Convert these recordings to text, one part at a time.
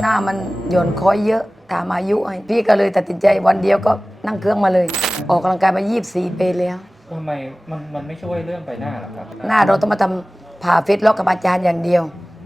หน้ามันหย่อนคอยเยอะตามอายุไอ้พี่ก็เลยตัดสินใจวันเดียวก็นั่งเครื่องมาเลย ออกกำลังกายมา 24 ปีแล้ว ทำไมมันมันไม่ช่วยเรื่องใบหน้าหรอครับหน้าเราต้องมาทำผ่าเฟซล็อกกับอาจารย์อย่างเดียว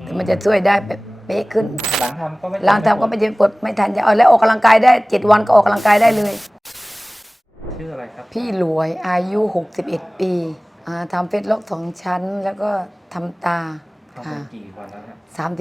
ถึงมันจะช่วยได้เป๊ะขึ้นหลังทำก็ไม่หลังทำก็ไม่เจ็บปวดไม่ทันจะเอาแล้วออกกำลังกายได้ 7 วันก็ออกกำลังกายได้เลย ชื่ออะไรครับ พี่หลวยอายุ 61 ปีอ่าทำเฟซล็อกสองชั้นแล้วก็ทำตาทำค่ะมากี่วันแล้วครั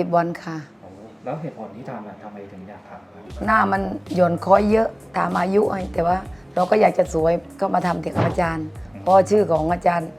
บ 30 วันค่ะโอ้ แล้วเหตุผลที่ทำอะทำไมถึงอยากทำครับหน้ามันหย่อนคอยเยอะตามอายุไอ้แต่ว่าเราก็อยากจะสวยก็มาทำเด็กบอาจารย์เพราะชื่อของอาจารย์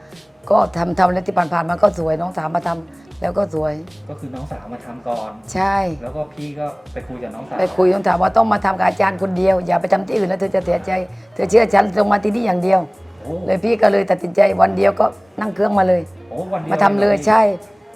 ก็ทำทำแล้วที่ผ่านๆมาก็สวยน้องสาวมาทำแล้วก็สวย ก็คือน้องสาวมาทำก่อน ใช่ แล้วก็พี่ก็ไปคุยกับน้องสาวไปคุยต้องถามว่าต้องมาทำกับอาจารย์คนเดียว อย่าไปทำที่อื่นแล้วเธอจะเสียใจ เธอเชื่อฉันตรงมาที่นี่อย่างเดียว โอ้เลยพี่ก็เลยตัดสินใจวันเดียวก็นั่งเครื่องมาเลย โอ้วันเดียวมาทำเลยใช่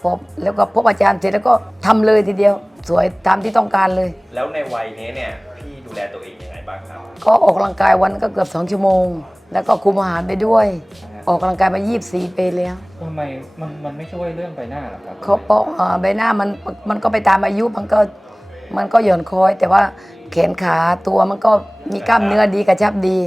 พบแล้วก็พบอาจารย์เสร็จแล้วก็ทำเลยทีเดียว สวยตามที่ต้องการเลย แล้วในวัยนี้เนี่ยพี่ดูแลตัวเองยังไงบ้างครับ ก็ออกกำลังกายวันก็เกือบ 2 ชั่วโมง แล้วก็คุมอาหารไปด้วย ออกกำลังกายมา 24 ปีแล้ว ทำไมมันมันไม่ช่วยเรื่องใบหน้าหรอครับเขาเพราะอ่าใบหน้ามันมันก็ไปตามอายุมันก็มันก็หย่อนคอย แต่ว่าแขนขาตัวมันก็มีกล้ามเนื้อดีกระชับดี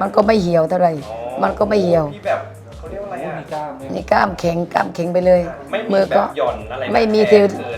มันก็ไม่เหี่ยวเท่าไหร่อ๋อมันก็ไม่เหี่ยว พี่แบบเขาเรียกว่าอะไรโอ้อะมีกล้ามด้วยนี่กล้ามแข็งกล้ามแข็งไปเลย ไม่มีมือแบก็บหย่อนอะไรไม่มีแบบเทแขนเขินแบบ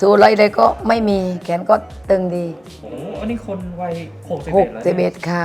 สูอะไรเลยก็ไม่มีแขนก็ตึงดีโอ้อันนี้คนวัยหกสิบหเอ็กดแล้วสิบเอ็ดค่ะ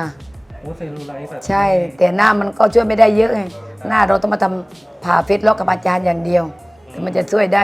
โอ้เซลลูไลท์แบบใช่ แต่หน้ามันก็ช่วยไม่ได้เยอะไงหน้าเราต้องมาทำผ่าเฟซล็อกกับอาจารย์อย่างเดียวถึงมันจะช่วยได้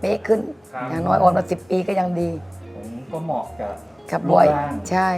เป๊ะขึ้น อย่างน้อยอ่อนมาสิบปีก็ยังดีผมก็เหมาะกับครับรูบ่อยร่างใช่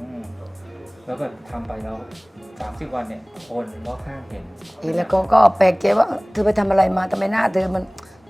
อืมแล้วแบบทำไปแล้วสามสิบวันเนี่ย คนรอบข้างเห็นอีกแล้วก็ก็แปลกใจว่าเธอไปทำอะไรมาทำไมหน้าเธอมัน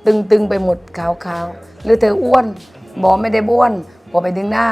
ตึงๆไปหมดขาวๆหรือเธออ้วนบอกไม่ได้บ้วนพอไปดึงหน้า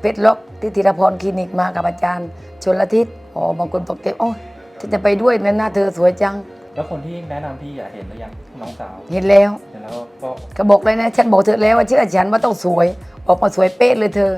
เพชรล็อกที่ธีรพรคลินิกมากับอาจารย์ ชนละทิศอ๋อบางคนบอกเจ๊โอ้ยฉันจะไปด้วยนะหน้าเธอสวยจัง แล้วคนที่แนะนำพี่อยากเห็นหรือยังน้องสาวเห็นแล้ว เห็นแล้วก็ก็บอกเลยนะฉันบอกเธอแล้วว่าเชื่อฉันว่าต้องสวย ออกมาสวยเป๊ะเลยเธอ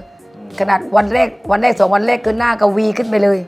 ขนาดวันแรกวันแรกสองวันแรกคือหน้าก็วีขึ้นไปเลย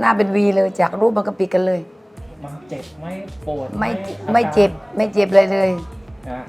หน้าเป็นวีเลยจากรูปมันก็ปิดกันเลย มันเจ็บไหมปวดหไม่อาการไม่เจ็บไม่เจ็บเลยเลย นะ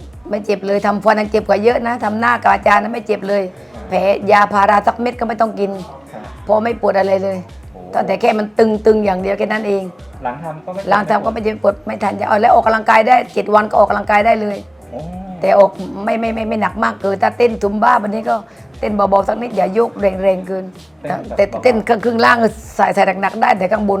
ไม่เจ็บเลยทำฟันยังเจ็บกว่าเยอะนะทำหน้ากับอาจารย์นะไม่เจ็บเลย แผลยาพาราสักเม็ดก็ไม่ต้องกินครับเพราะไม่ปวดอะไรเลยโอ้ตั้งแต่แค่มันตึงๆอย่างเดียวแค่นั้นเอง หลังทำก็ไม่หลังทำก็ไม่เจ็บปวดไม่ทันจะเอาแล้วออกกำลังกายได้เจ็ดวันก็ออกกำลังกายได้เลย โอ้แต่ออกไม่ไม่ไม่ไม่หนักมากเกินถ้าเต้นซุมบ้าวันนี้ก็เต้นเบาๆสักนิดอย่าโยกแรงๆเกินแต่แต่แต่เต้นครึ่งๆล่างใส่ใส่หนักๆได้แต่ข้างบน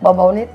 เบาๆนิด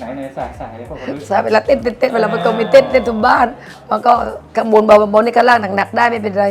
ไหนในสายสายเลยพวกคนรู้ใช่เวลาเต้นเต้นเต้นเวลามันก็มีเต้นเต้นทุมบ้าน มันก็ข้างบนเบาๆนี่ข้างล่างหนักๆได้ไม่เป็นไร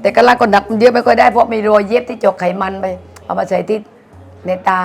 แต่ข้างล่างก็หนักมันเยอะไม่ค่อยได้เพราะมีรอยเย็บที่จกไขมันไป เอามาใส่ที่ในตา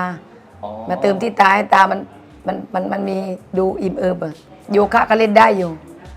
อ๋อมาเติมที่ตาให้ตามันมันมันมันมีดูอิ่มเอิบอะโยคะก็เล่นได้อยู่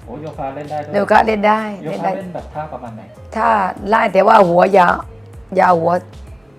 โอ้โยคะเล่นได้ด้วยโยคะเล่นได้โยเล่นคะได้ เล่นแบบท่าประมาณไหนถ้าไล่แต่ว่าหัวอย่าอย่าหัว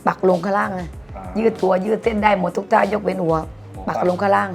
ปักลงข้างล่างไงอ่ายืดตัวยืดเส้นได้หมดทุกท่ายกเว้นหัว ปักลงข้างล่าง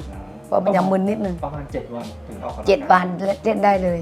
เพราะมันยังมึนนิดนึงประมาณเจ็ดวันถึงออกกำลังกายเจ็ดวันเล่นได้เลย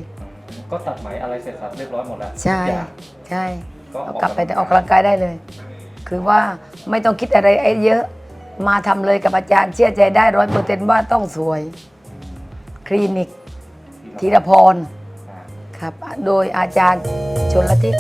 ก็ตัดไหมอะไรเสร็จสับเรียบร้อยหมดแล้วใช่ ทุกอย่างใช่ก็เอากลับไปแต่ออกกำลังกายได้เลย คือว่าไม่ต้องคิดอะไรไอ้เยอะ มาทำเลยกับอาจารย์เชื่อใจได้ร้อยเปอร์เซ็นต์ว่าต้องสวย คลินิกธีรพร อ่า ครับ โดยอาจารย์ชนละทิศ